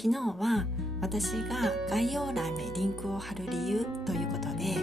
昨日は私が概要欄にリンクを貼る理由ということで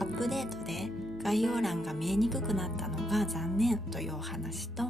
アップデートで概要欄が見えにくくなったのが残念というお話と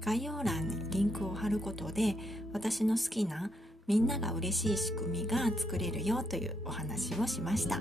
概要欄にリンクを貼ることで私の好きなみんなが嬉しい仕組みが作れるよというお話をしました。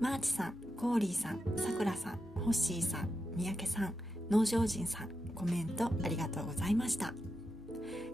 マーチさんコーリーさんさくらさんホッシーさん三宅さん農場人さんコメントありがとうございました。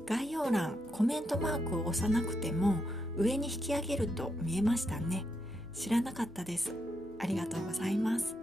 概要欄コメントマークを押さなくても上に引き上げると見えましたね。知らなかったです。ありがとうございます。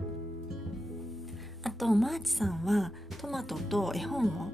あとマーチさんはトマトと絵本を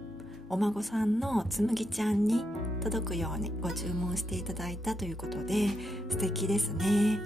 お孫さんのつむぎちゃんに届くようにご注文していただいたということで素敵ですね。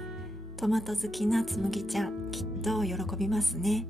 トマト好きなつむぎちゃんきっと喜びますね。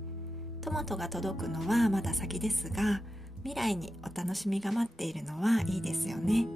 トマトが届くのはまだ先ですが未来にお楽しみが待っているのはいいですよね。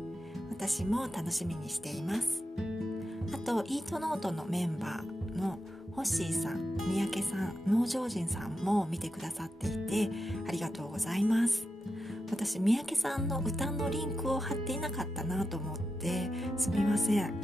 私も楽しみにしています。あとイートノートのメンバーのホッシーさん三宅さん農場人さんも見てくださっていてありがとうございます。私三宅さんの歌のリンクを貼っていなかったなと思ってすみません。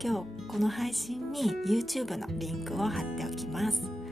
今日この配信に YouTube のリンクを貼っておきます。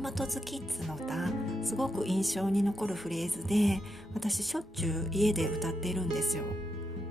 マトズキッズの歌すごく印象に残るフレーズで私しょっちゅう家で歌っているんですよ。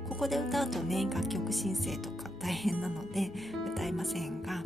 ここで歌うとね楽曲申請とか大変なので歌いませんが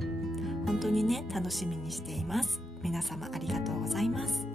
本当にね楽しみにしています。皆様ありがとうございます。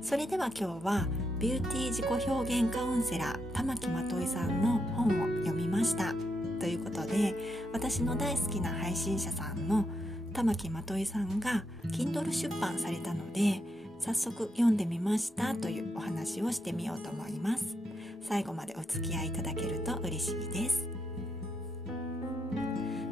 それでは今日はビューティー自己表現カウンセラー玉木まといさんの本を読みました。ということで私の大好きな配信者さんの玉木まといさんが Kindle 出版されたので早速読んでみましたというお話をしてみようと思います。最後までお付き合いいただけると嬉しいです。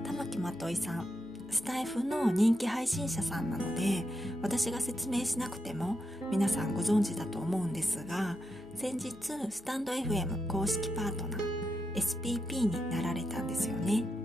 玉木まといさんスタイフの人気配信者さんなので私が説明しなくても皆さんご存知だと思うんですが先日スタンド FM 公式パートナー SPP になられたんですよね。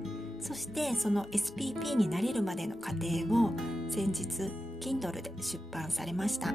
そしてその SPP になれるまでの過程を先日 Kindle で出版されました。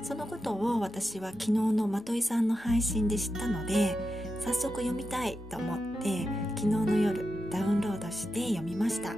そのことを私は昨日のまといさんの配信で知ったので早速読みたいと思って昨日の夜ダウンロードして読みました。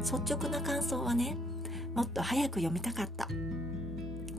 率直な感想はねもっと早く読みたかった。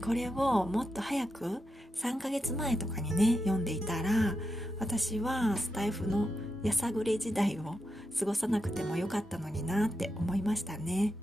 これをもっと早く3ヶ月前とかにね読んでいたら私はスタイフのやさぐれ時代を過ごさなくてもよかったのになって思いましたね。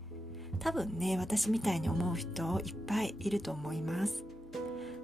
多分ね私みたいに思う人いっぱいいると思います。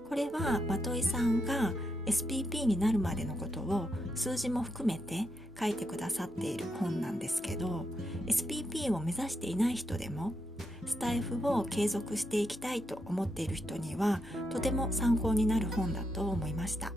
これはまといさんが SPP になるまでのことを数字も含めて書いてくださっている本なんですけど SPP を目指していない人でもスタイフを継続していきたいと思っている人にはとても参考になる本だと思いました。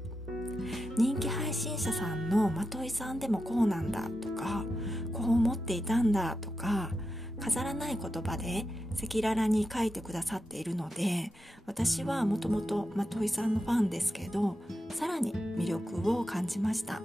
人気配信者さんのまといさんでもこうなんだとかこう思っていたんだとか飾らない言葉で赤裸々に書いてくださっているので私はもともとまといさんのファンですけどさらに魅力を感じました。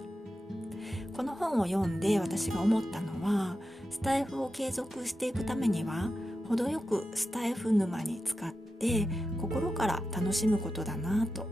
この本を読んで私が思ったのはスタイフを継続していくためには程よくスタイフ沼に使って心から楽しむことだなと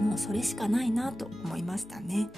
もうそれしかないなと思いましたね。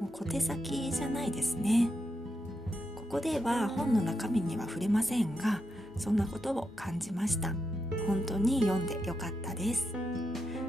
もう小手先じゃないですね。ここでは本の中身には触れませんがそんなことを感じました。本当に読んでよかったです。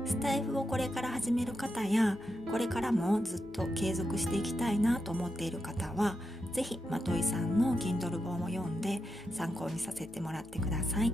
スタイフをこれから始める方やこれからもずっと継続していきたいなと思っている方は是非まといさんの Kindle 本を読んで参考にさせてもらってください。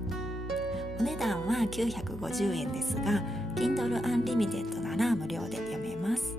お値段は950円ですが Kindle Unlimited なら無料で読めます。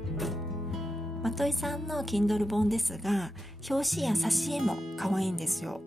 まといさんの Kindle 本ですが表紙や挿絵も可愛いんですよ。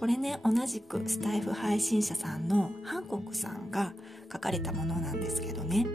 これね同じくスタイフ配信者さんのハンコックさんが書かれたものなんですけどね。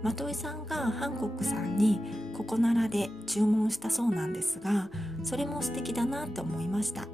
まといさんがハンコックさんにここならで注文したそうなんですがそれも素敵だなと思いました。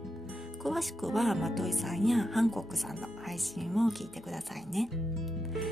詳しくはまといさんやハンコックさんの配信を聞いてくださいね。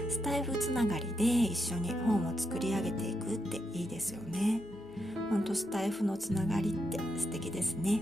スタイフつながりで一緒に本を作り上げていくっていいですよね。ほんとスタイフのつながりって素敵ですね。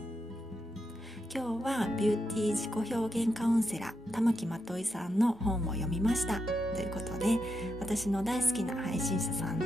今日はビューティー自己表現カウンセラー玉木まといさんの本を読みました。ということで私の大好きな配信者さん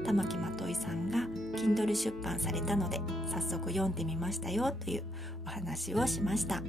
の玉木まといさんが Kindle 出版されたので早速読んでみましたよというお話をしました。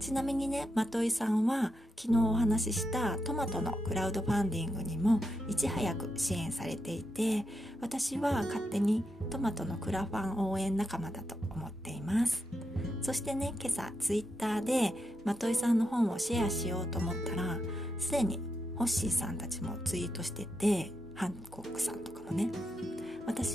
ちなみにねまといさんは昨日お話ししたトマトのクラウドファンディングにもいち早く支援されていて私は勝手にトマトのクラファン応援仲間だと思っています。そしてね今朝ツイッターでまといさんの本をシェアしようと思ったらすでにホッシーさんたちもツイートしててハンコックさんとかもね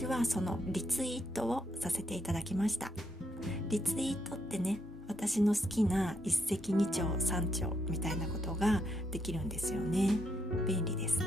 はそのリツイートをさせていただきました。リツイートってね私の好きな一石二鳥三鳥みたいなことができるんですよね。便利ですね。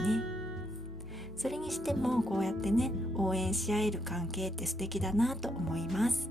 それにしてもこうやってね応援し合える関係って素敵だなと思います。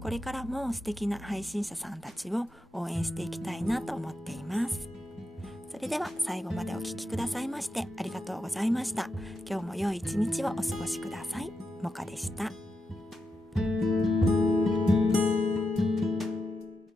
これからも素敵な配信者さんたちを応援していきたいなと思っています。それでは最後までお聴きくださいましてありがとうございました。今日も良い一日をお過ごしください。もかでした。